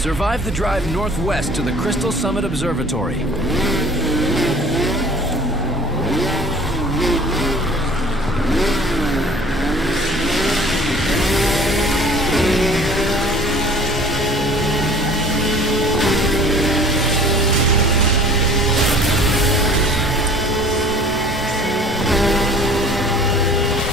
Survive the drive northwest to the Crystal Summit Observatory.